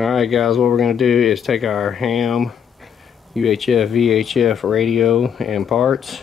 Alright guys, what we're going to do is take our ham UHF VHF radio and parts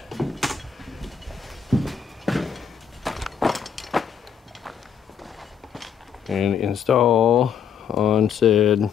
and install on said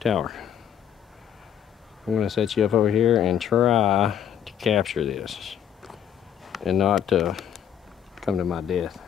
tower. I'm going to set you up over here and try to capture this and not to come to my death.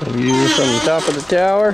View from the top of the tower.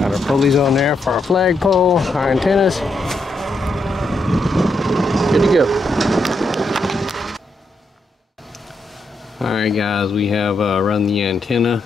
Got our pulleys on there for our flagpole, our antennas. Good to go. Alright guys, we have uh, run the antenna.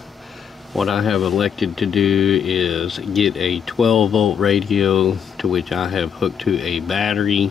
What I have elected to do is get a 12 volt radio to which I have hooked to a battery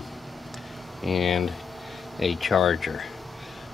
and a charger.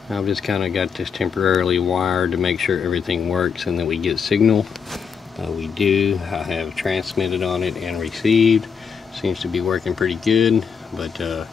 I've just kind of got this temporarily wired to make sure everything works and that we get signal. Uh, we do. I have transmitted on it and received. Seems to be working pretty good, but uh,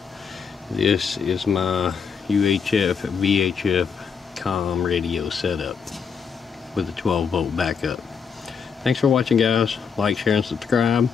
this is my UHF VHF com radio setup with a 12 volt backup. Thanks for watching guys. Like, share, and subscribe.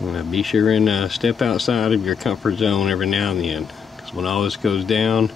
Uh, be sure and uh, step outside of your comfort zone every now and then. Because when all this goes down,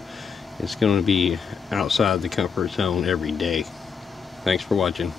it's going to be outside the comfort zone every day. Thanks for watching.